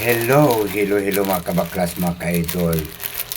Hello, hello, hello mga kabaklas, mga ka-idol.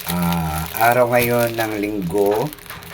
Ah, araw ngayon ng linggo,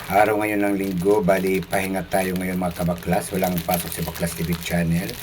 araw ngayon ng linggo, bali pahinga tayo ngayon mga kabaklas, walang pasok sa Baklas TV channel,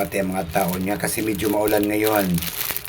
pati ang mga tao niya kasi medyo maulan ngayon.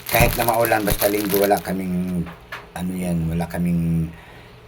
Kahit na maulan, basta linggo, wala kaming, ano yan, wala kaming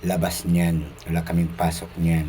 labas niyan, wala kaming pasok niyan.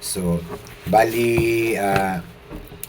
So, bali, ah,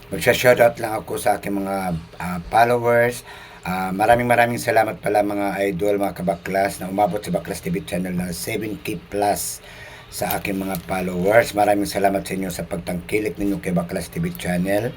Magsha-shoutout lang ako sa aking mga ah, followers. Ah, maraming maraming salamat pala mga idol, mga kabaklas na umabot sa Baklas TV channel na 7K plus sa aking mga followers. Maraming salamat sa inyo sa pagtangkilik ninyo kay Baklas TV channel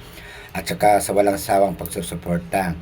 at saka sa walang sawang pagsusuporta.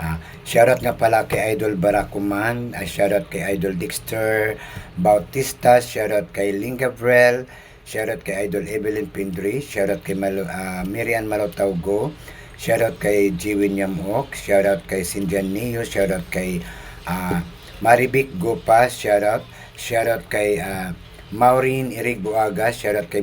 Ah, shoutout nga pala kay Idol Barakuman, ah, shoutout kay Idol Dexter Bautista, shoutout kay Ling Gabriel, shoutout kay Idol Evelyn Pindri, shoutout kay Malo, ah, Miriam Malotaugo, shoutout kay G. William Oak, shoutout kay Sinjan Neo, shoutout kay ah, Maribik Gopas, shoutout, shoutout kay ah, Maureen Eric Buaga, shoutout kay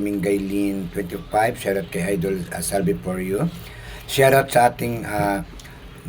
Mingaylin 25, shoutout kay Idol ah, Salvi for you. Shoutout sa ating ah,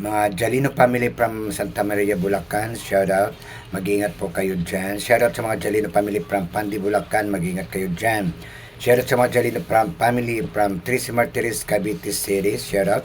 mga Jalino family from Santa Maria, Bulacan, shout out. Mag-ingat po kayo dyan. Shout out sa mga Jalino family from Pandi, Bulacan, mag-ingat kayo dyan. Shout out sa mga Jalino from family from Tracy Martires, Cavite City, shout out.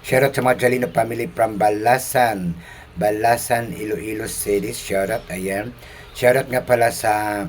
Shout out sa mga Jalino family from Balasan, Balasan, Iloilo City, shout out. Ayan. Shout out nga pala sa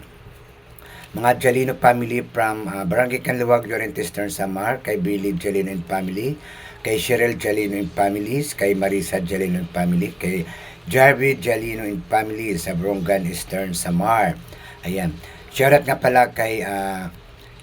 mga Jalino family from uh, Barangay Canluwag, Llorente Stern, Samar, kay Billy Jalino and family, kay Cheryl Jalino and families, kay Marisa Jalino and family, kay Jarvis Jalino and family sa Brongan Eastern, Samar. Ayan. Shoutout nga pala kay uh,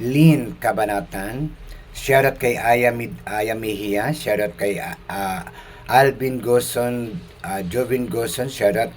Lynn Cabanatan, shoutout kay Aya, Mid, Aya Mejia, shoutout kay uh, Alvin Goson, uh, Jovin Goson, shoutout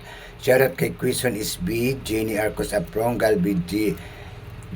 Shoutout kay Quison SB, Jenny Arcos Aprong, Galbi G,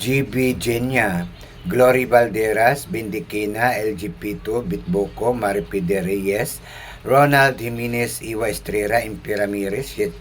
GB Genia, Glory Valderas, Bindikina, LGP2, Bitboko, Maripide Reyes, Ronald Jimenez, Iwa Estrera, Impi Ramirez, Yet,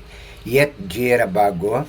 Yet G. Rabago,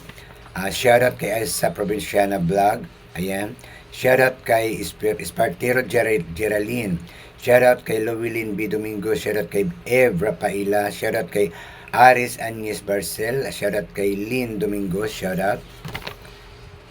uh, shoutout kay Elsa Provinciana Vlog, ayan, shoutout kay Esp- Espartero Ger- Geraldine, shoutout kay Lowilin B. Domingo, shoutout kay Ev Rapaila, shoutout kay Aris Agnes Barcel, shoutout kay Lynn Domingo, shoutout.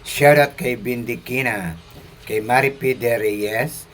Shoutout kay Bindikina, kay Maripi De Reyes,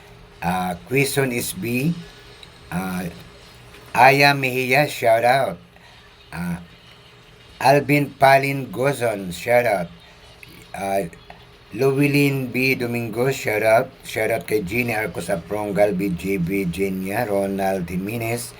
uh, Quison SB, uh, Aya Mejia, shoutout. Uh, Alvin Palin Gozon, shoutout. Uh, Luwilin B. Domingo, shoutout. Shoutout kay Gina Arcos Aprong, Galbi JB Genia, Ronald Jimenez,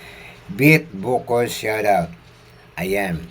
Beat Bukos, shoutout. Ayan.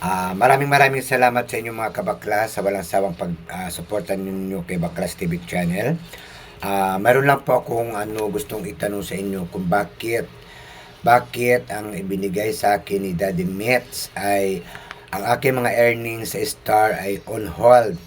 Ah, maraming maraming salamat sa inyo mga kabaklas sa walang sawang pag-suporta ninyo kay Baklas TV channel. Ah, mayroon lang po akong ano gustong itanong sa inyo kung bakit bakit ang ibinigay sa akin ni Daddy Mets ay ang aking mga earnings sa Star ay on hold.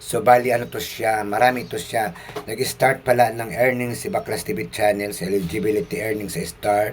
So bali ano to siya, marami to siya. Nag-start pala ng earnings si Baklas TV channel sa eligibility earnings sa Star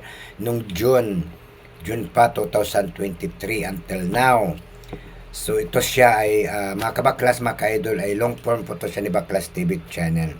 nung June June pa 2023 until now. So ito siya ay uh, mga kabaklas mga ka-idol ay long form po to siya ni Baklas TV channel.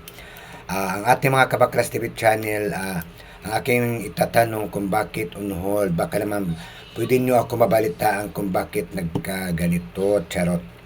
Ah, ang ating mga kabaklas TV channel ah, ang aking itatanong kung bakit on hold. Baka naman pwede nyo ako mabalitaan kung bakit nagkaganito. Charot.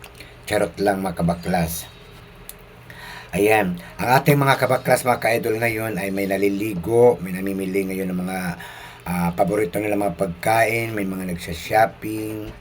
Charot lang mga kabaklas. Ayan. Ang ating mga kabaklas, mga ka-idol ngayon ay may naliligo, may namimili ngayon ng mga ah, paborito nila mga pagkain, may mga nagsha-shopping.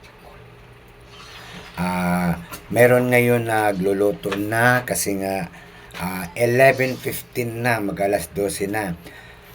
Ah, meron ngayon na nagluluto na kasi nga ah, 11.15 na, mag alas 12 na.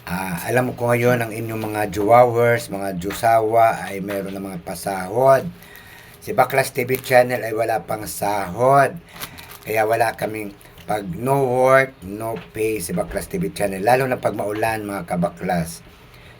Ah, alam ko ngayon ang inyong mga jowawers, mga jusawa ay meron na mga pasahod. Si Baklas TV channel ay wala pang sahod. Kaya wala kaming pag no work, no pay si Baklas TV channel. Lalo na pag maulan mga kabaklas.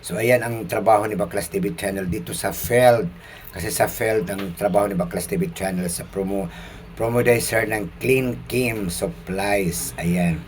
So ayan ang trabaho ni Baklas TV channel dito sa field. Kasi sa field ang trabaho ni Baklas TV channel sa promo promodizer ng Clean Kim Supplies. Ayan.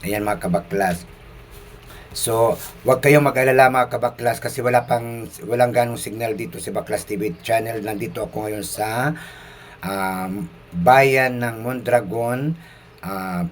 Ayan mga kabaklas. So, wag kayong mag-alala mga kabaklas kasi wala pang walang ganong signal dito sa Baklas TV channel. Nandito ako ngayon sa um, bayan ng Mondragon, uh,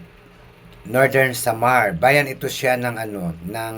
Northern Samar. Bayan ito siya ng ano, ng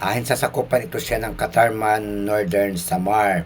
Ahin sa sakupan ito siya ng Katarman Northern Samar.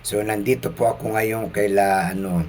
So nandito po ako ngayon kay la ano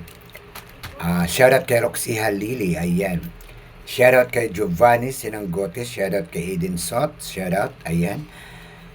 ah shoutout kay Roxy Halili, ayan. Shoutout kay Giovanni Sinanggote, shoutout kay Eden Sot, shoutout, ayan.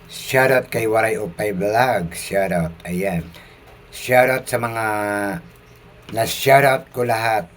Shoutout kay Waray Opay Vlog, shoutout, ayan. Shoutout sa mga na shoutout ko lahat.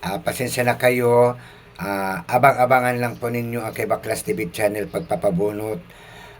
Ah, pasensya na kayo. Ah, abang-abangan lang po ninyo ang kay Baklas TV channel pagpapabunot.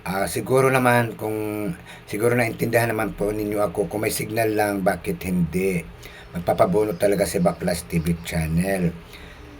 Ah, siguro naman kung siguro naintindihan naman po ninyo ako kung may signal lang bakit hindi. Magpapabunot talaga si Baklas TV channel.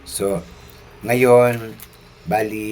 So, ngayon, bali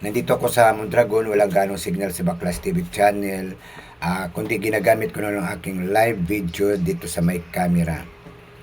nandito ako sa Mondragon, walang ganong signal sa Baklas TV channel. Ah, kundi ginagamit ko na lang aking live video dito sa may camera.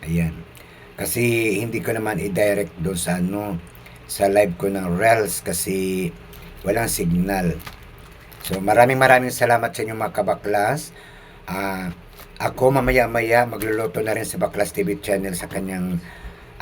Ayan. Kasi hindi ko naman i-direct doon sa ano, sa live ko ng Reels kasi walang signal. So maraming maraming salamat sa inyo mga kabaklas. Ah, ako mamaya-maya magluluto na rin sa Baklas TV channel sa kanyang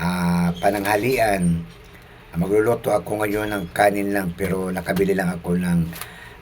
ah, pananghalian. Ah, magluluto ako ngayon ng kanin lang pero nakabili lang ako ng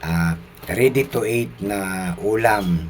ah, ready to eat na ulam.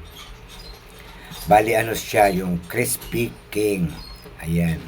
Bali ano siya, yung crispy king. Ayan.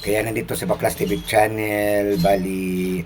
Kaya nandito sa Baklas TV channel, bali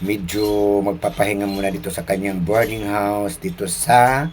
medyo magpapahinga muna dito sa kanyang boarding house dito sa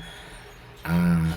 ah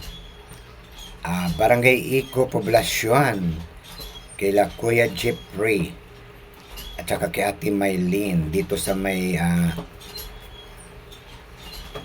ah, Barangay Eco Poblacion kila Kuya Jeffrey at saka kay Ate Maylene dito sa may ah,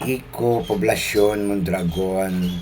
Eco Poblacion Mondragon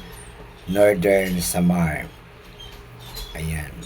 Northern Samar ayan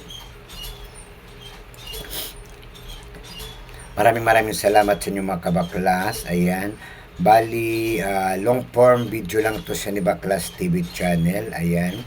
Maraming maraming salamat sa inyo mga kabaklas. Ayan. Bali, ah, long form video lang to sa ni Baklas TV channel. Ayan.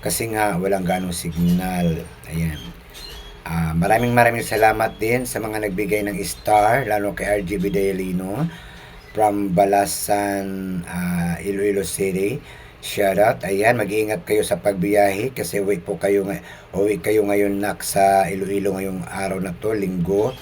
Kasi nga, walang ganong signal. Ayan. Ah, maraming maraming salamat din sa mga nagbigay ng star, lalo kay RGB Dailino from Balasan, ah, Iloilo City. Shout out. Ayan, mag-iingat kayo sa pagbiyahe kasi uwi po kayo, uwi kayo ngayon nak sa Iloilo ngayong araw na to, linggo.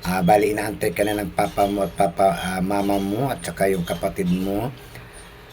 Ah, bali inaantay ka na ng papa mo at papa ah, mama mo at saka yung kapatid mo.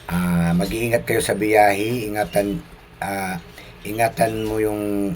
Ah, mag-iingat kayo sa biyahe, ingatan ah, ingatan mo yung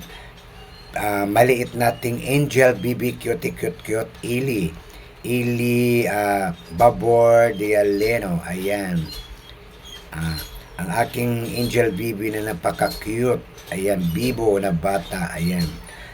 ah, maliit nating Angel BB Cute Cute Ili. Ili ah, Babor Dialeno. Ayan. Ah, ang aking Angel BB na napaka-cute. Ayan, bibo na bata. Ayan.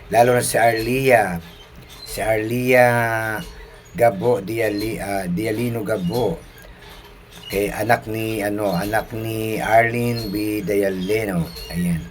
Lalo na si Arlia. Si Arlia Gabo Diali, ah, Dialino Gabo. Kay anak ni ano, anak ni Arlene B. Dialeno. Ayan.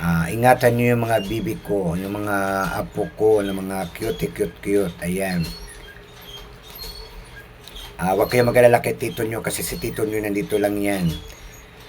Ah, ingatan niyo yung mga bibi ko, yung mga apo ko, ng mga cute cute cute. Ayan. Ah, wag kayo mag-alala kay tito nyo kasi si tito nyo nandito lang yan.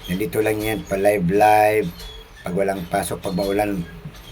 Nandito lang yan, pa live live. Pag walang pasok, pag maulan,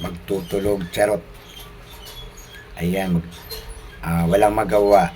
magtutulog, charot. Ayan, mag, ah, walang magawa.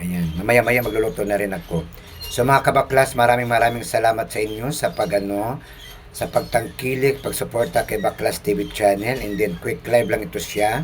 Ayan, mamaya-maya magluluto na rin ako. So mga kabaklas, maraming maraming salamat sa inyo sa pagano sa pagtangkilik, pagsuporta kay Baklas TV channel and then quick live lang ito siya.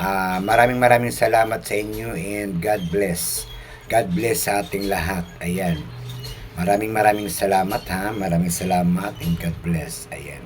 Ah, maraming maraming salamat sa inyo and God bless. God bless sa ating lahat. Ayan. Maraming maraming salamat ha. Maraming salamat and God bless. Ayan.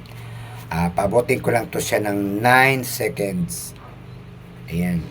Ah, pabotin ko lang to siya ng 9 seconds. Ayan.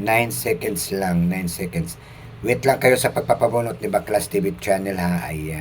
9 seconds lang, 9 seconds. Wait lang kayo sa pagpapabunot ni Baklas TV channel ha. Ayan.